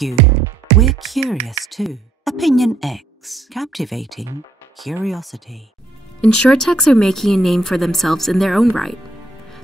We're curious too. Opinion X, captivating curiosity. Insurtechs are making a name for themselves in their own right.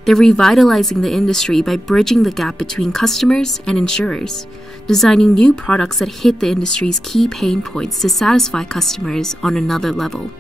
They're revitalizing the industry by bridging the gap between customers and insurers, designing new products that hit the industry's key pain points to satisfy customers on another level.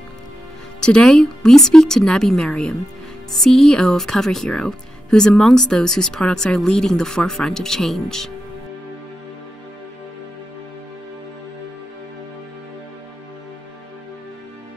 Today, we speak to Naby Mariyam, CEO of Coverhero, who's amongst those whose products are leading the forefront of change.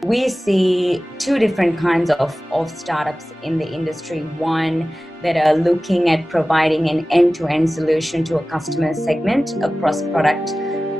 We see two different kinds of, of startups in the industry. One that are looking at providing an end-to-end solution to a customer segment across product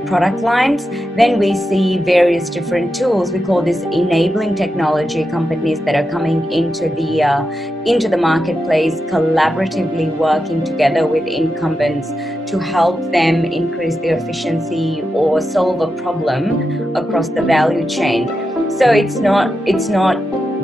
product lines. Then we see various different tools. We call this enabling technology companies that are coming into the uh, into the marketplace, collaboratively working together with incumbents to help them increase their efficiency or solve a problem across the value chain. So it's not it's not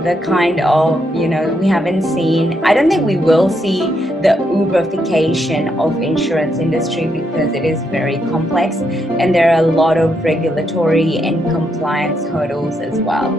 the kind of you know we haven't seen i don't think we will see the uberification of insurance industry because it is very complex and there are a lot of regulatory and compliance hurdles as well.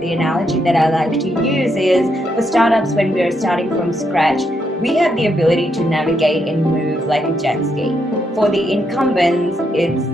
The analogy that i like to use is for startups when we're starting from scratch we have the ability to navigate and move like a jet ski. For the incumbents it's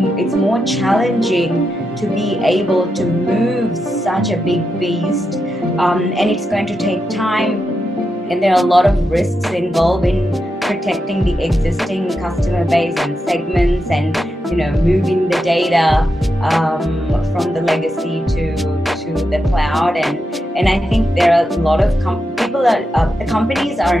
it's more challenging to be able to move such a big beast um, and it's going to take time and there are a lot of risks involved in protecting the existing customer base and segments and you know moving the data um, from the legacy to to the cloud. And and I think there are a lot of com- people are uh, the companies are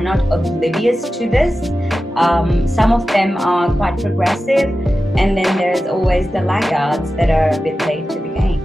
not oblivious to this. Um, some of them are quite progressive. And then there's always the laggards that are a bit late to the game.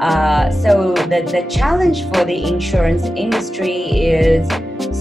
Uh, so the, the challenge for the insurance industry is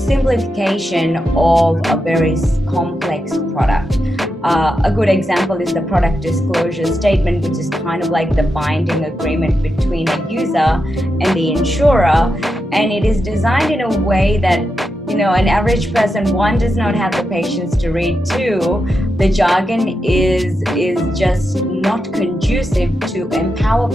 simplification of a very complex product. Uh, a good example is the product disclosure statement, which is kind of like the binding agreement between a user and the insurer. And it is designed in a way that you know an average person one does not have the patience to read two the jargon is is just not conducive to empower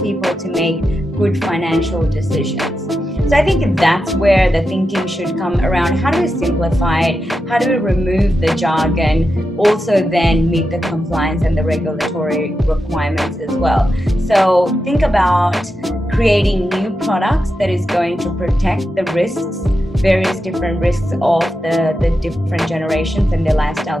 people to make good financial decisions so I think that's where the thinking should come around. How do we simplify it? How do we remove the jargon? Also, then meet the compliance and the regulatory requirements as well. So think about creating new products that is going to protect the risks various different risks of the, the different generations and their lifestyle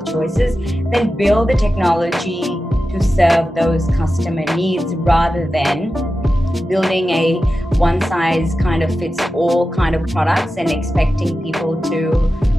choices, then build the technology to serve those customer needs rather than building a one size kind of fits all kind of products and expecting people to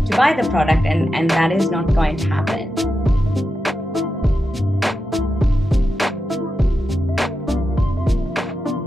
to buy the product and and that is not going to happen.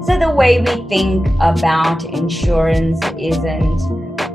So the way we think about insurance isn't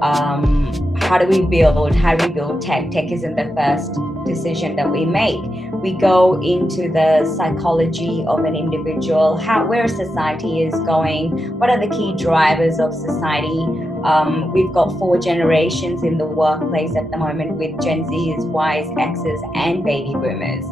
um, how do we build how do we build tech tech isn't the first decision that we make. We go into the psychology of an individual, how where society is going, what are the key drivers of society. Um, we've got four generations in the workplace at the moment with Gen Zs, Ys, Xs, and baby boomers.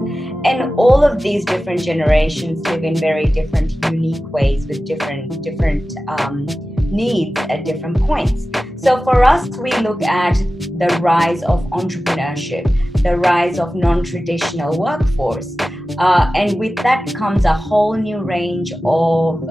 And all of these different generations live in very different, unique ways with different, different um, needs at different points. So for us, we look at the rise of entrepreneurship the rise of non-traditional workforce. Uh, and with that comes a whole new range of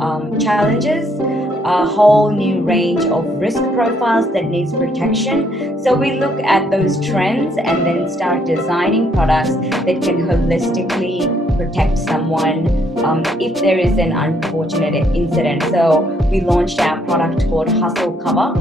um, challenges, a whole new range of risk profiles that needs protection. So we look at those trends and then start designing products that can holistically protect someone um, if there is an unfortunate incident. So we launched our product called Hustle Cover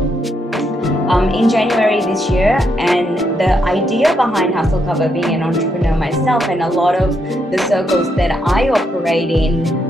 um, in January this year. And the idea behind Hustle Cover, being an entrepreneur myself, and a lot of the circles that I operate in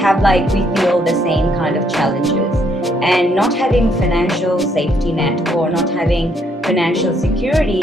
have like we feel the same kind of challenges. And not having financial safety net or not having financial security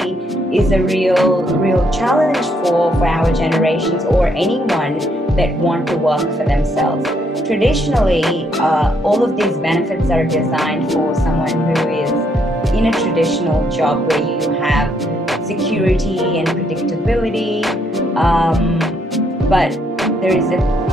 is a real, real challenge for, for our generations or anyone that want to work for themselves. traditionally, uh, all of these benefits are designed for someone who is in a traditional job where you have security and predictability. Um, but there is a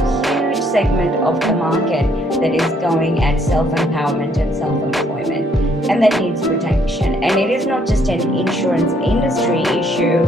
segment of the market that is going at self empowerment and self employment and that needs protection. And it is not just an insurance industry issue,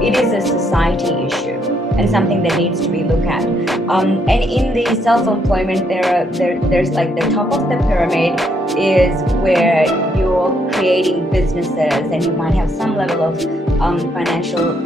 it is a society issue and something that needs to be looked at. Um, and in the self-employment, there, are, there there's like the top of the pyramid is where you're creating businesses and you might have some level of um, financial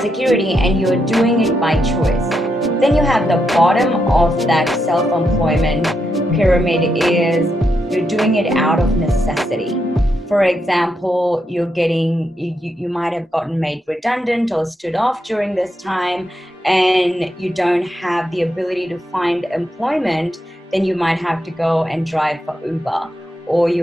security and you're doing it by choice. Then you have the bottom of that self-employment pyramid is you're doing it out of necessity. For example, you're getting, you, you might have gotten made redundant or stood off during this time, and you don't have the ability to find employment, then you might have to go and drive for Uber, or you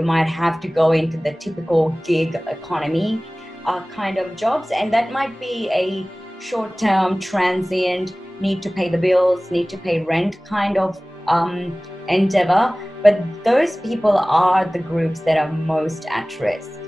might have to go into the typical gig economy uh, kind of jobs, and that might be a short term, transient, need to pay the bills, need to pay rent kind of um, endeavor. But those people are the groups that are most at risk.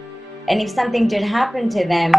And if something did happen to them,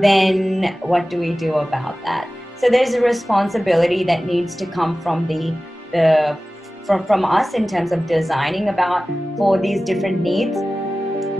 then what do we do about that? So there's a responsibility that needs to come from the the from, from us in terms of designing about for these different needs.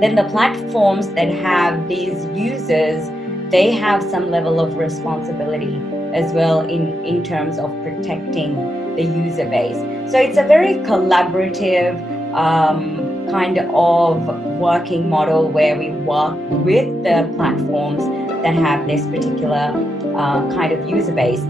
Then the platforms that have these users, they have some level of responsibility as well in, in terms of protecting the user base. So it's a very collaborative um, kind of working model where we work with the platforms that have this particular uh, kind of user base.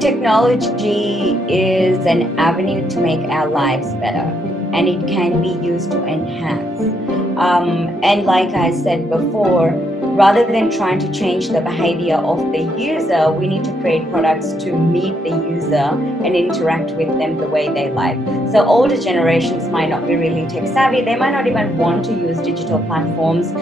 Technology is an avenue to make our lives better and it can be used to enhance. Um, and like I said before, rather than trying to change the behavior of the user, we need to create products to meet the user and interact with them the way they like. So older generations might not be really tech savvy. They might not even want to use digital platforms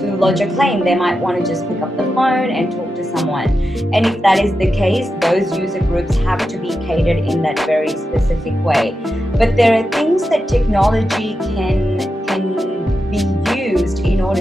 to lodge a claim. They might want to just pick up the phone and talk to someone. And if that is the case, those user groups have to be catered in that very specific way. But there are things that technology can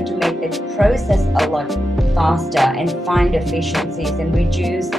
to make the process a lot faster and find efficiencies and reduce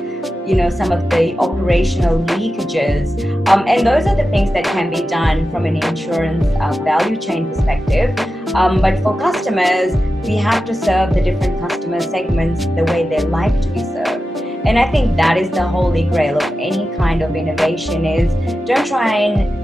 you know some of the operational leakages. Um, and those are the things that can be done from an insurance uh, value chain perspective. Um, but for customers we have to serve the different customer segments the way they like to be served. And i think that is the holy grail of any kind of innovation is don't try and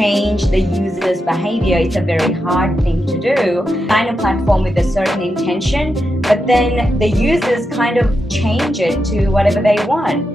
change the user's behavior, it's a very hard thing to do. Find a platform with a certain intention, but then the users kind of change it to whatever they want.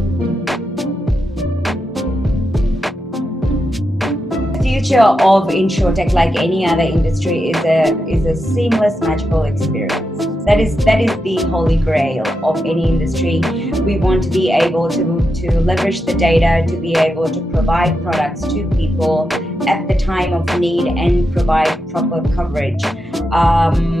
The future of insurtech, like any other industry, is a is a seamless, magical experience. That is that is the holy grail of any industry. We want to be able to, to leverage the data to be able to provide products to people at the time of need and provide proper coverage. Um,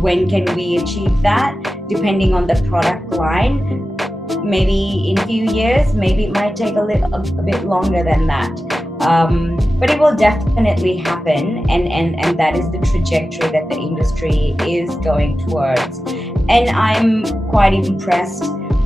when can we achieve that? Depending on the product line, maybe in a few years, maybe it might take a little a, a bit longer than that. Um, but it will definitely happen, and, and, and that is the trajectory that the industry is going towards. And I'm quite impressed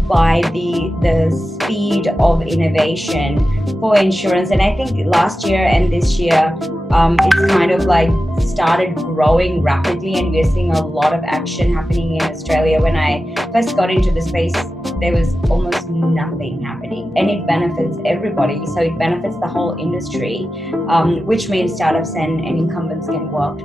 by the the speed of innovation for insurance. And I think last year and this year, um, it's kind of like started growing rapidly, and we're seeing a lot of action happening in Australia. When I first got into the space there was almost nothing happening. And it benefits everybody. So it benefits the whole industry um, which means startups and, and incumbents can work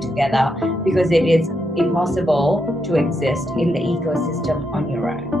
together because it is impossible to exist in the ecosystem on your own